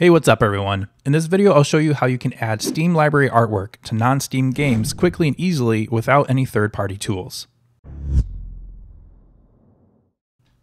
Hey, what's up everyone? In this video, I'll show you how you can add Steam library artwork to non-Steam games quickly and easily without any third-party tools.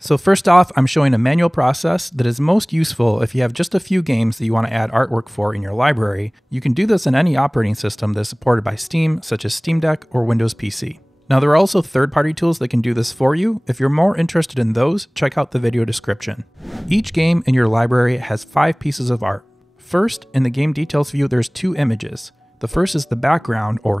So first off, I'm showing a manual process that is most useful if you have just a few games that you want to add artwork for in your library. You can do this in any operating system that is supported by Steam, such as Steam Deck or Windows PC. Now there are also third-party tools that can do this for you. If you're more interested in those, check out the video description. Each game in your library has five pieces of art. First, in the game details view, there's two images. The first is the background or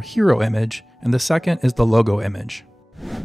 hero image, and the second is the logo image.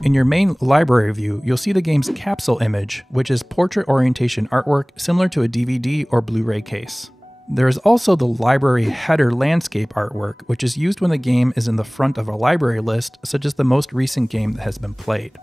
In your main library view, you'll see the game's capsule image, which is portrait orientation artwork similar to a DVD or Blu-ray case. There is also the library header landscape artwork, which is used when the game is in the front of a library list, such as the most recent game that has been played.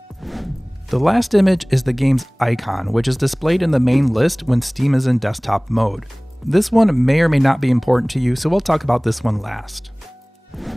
The last image is the game's icon, which is displayed in the main list when Steam is in desktop mode. This one may or may not be important to you, so we'll talk about this one last.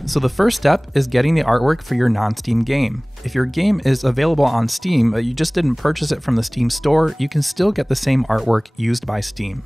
So the first step is getting the artwork for your non-Steam game. If your game is available on Steam, but you just didn't purchase it from the Steam store, you can still get the same artwork used by Steam.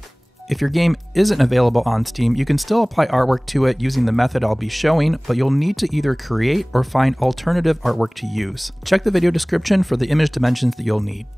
If your game isn't available on Steam, you can still apply artwork to it using the method I'll be showing, but you'll need to either create or find alternative artwork to use. Check the video description for the image dimensions that you'll need.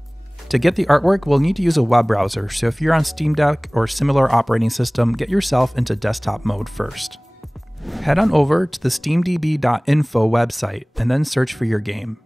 To get the artwork, we'll need to use a web browser, so if you're on Steam Deck or similar operating system, get yourself into desktop mode first. Head on over to the steamdb.info website and then search for your game.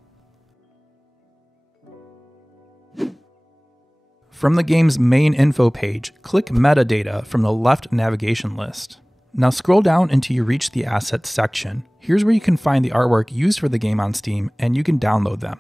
From the game's main info page, click Metadata from the left navigation list. Now scroll down until you reach the Assets section. Here's where you can find the artwork used for the game on Steam, and you can download them.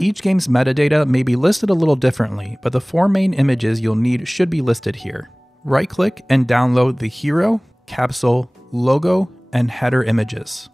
Each game's metadata may be listed a little differently, but the four main images you'll need should be listed here. Right click and download the hero, capsule, logo, and header images.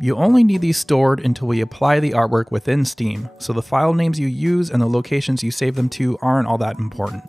You only need these stored until we apply the artwork within Steam, so the file names you use and the locations you save them to aren't all that important.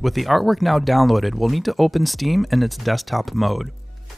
With the artwork now downloaded, we'll need to open Steam in its desktop mode.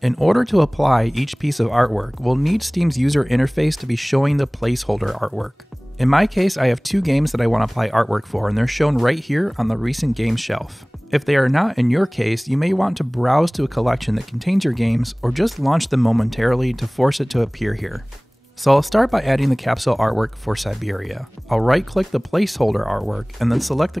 In order to apply each piece of artwork, we'll need Steam's user interface to be showing the placeholder artwork. In my case, I have two games that I want to apply artwork for, and they're shown right here on the recent game shelf. If they are not in your case, you may want to browse to a collection that contains your games, or just launch them momentarily to force it to appear here. So I'll start by adding the capsule artwork for Syberia. I'll right click the placeholder artwork and then select the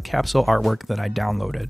capsule artwork that I downloaded.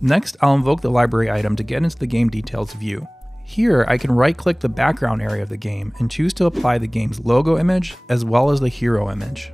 Next, I'll invoke the library item to get into the game details view. Here, I can right click the background area of the game and choose to apply the game's logo image as well as the hero image.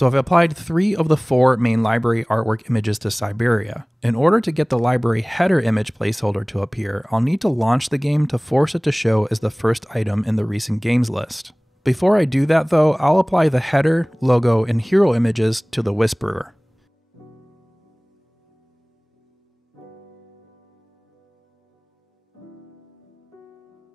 So I've applied three of the four main library artwork images to Syberia. In order to get the library header image placeholder to appear, I'll need to launch the game to force it to show as the first item in the recent games list. Before I do that though, I'll apply the header, logo, and hero images to the Whisperer.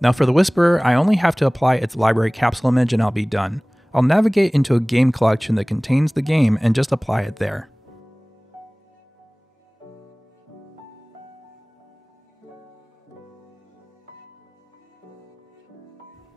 Now for the Whisperer, I only have to apply its library capsule image and I'll be done. I'll navigate into a game collection that contains the game and just apply it there.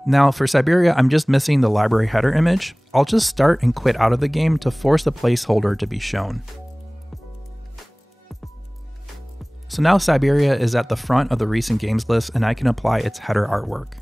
Now for Syberia, I'm just missing the library header image. I'll just start and quit out of the game to force the placeholder to be shown. So now Syberia is at the front of the recent games list and I can apply its header artwork.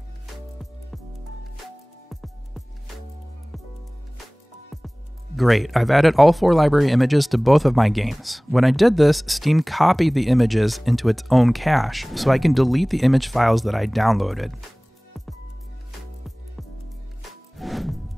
Great, I've added all four library images to both of my games. When I did this, Steam copied the images into its own cache, so I can delete the image files that I downloaded.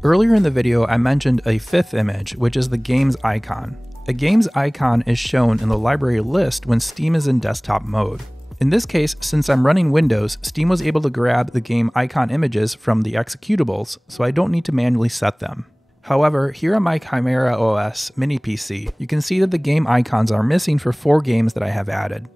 Earlier in the video, I mentioned a fifth image, which is the game's icon. A game's icon is shown in the library list when Steam is in desktop mode. In this case, since I'm running Windows, Steam was able to grab the game icon images from the executables, so I don't need to manually set them. However, here on my Chimera OS mini PC, you can see that the game icons are missing for four games that I have added.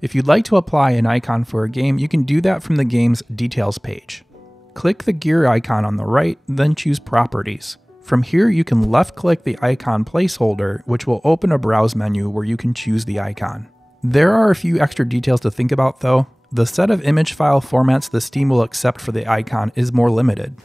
If you'd like to apply an icon for a game, you can do that from the game's details page. Click the gear icon on the right, then choose Properties. From here, you can left click the icon placeholder, which will open a browse menu where you can choose the icon. There are a few extra details to think about though. The set of image file formats the Steam will accept for the icon is more limited.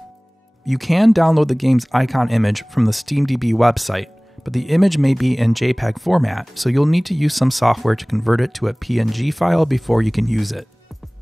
You can download the game's icon image from the SteamDB website, but the image may be in JPEG format, so you'll need to use some software to convert it to a PNG file before you can use it.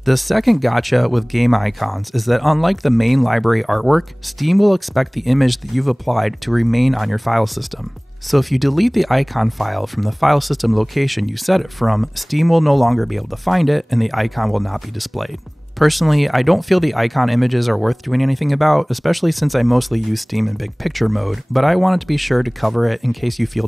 The second gotcha with game icons is that unlike the main library artwork, Steam will expect the image that you've applied to remain on your file system. So if you delete the icon file from the file system location you set it from, Steam will no longer be able to find it and the icon will not be displayed. Personally, I don't feel the icon images are worth doing anything about, especially since I mostly use Steam in big picture mode, but I wanted to be sure to cover it in case you feel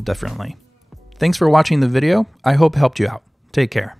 differently. Thanks for watching the video, I hope helped you out. Take care.